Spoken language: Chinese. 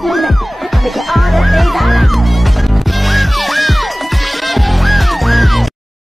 妹妹别躺下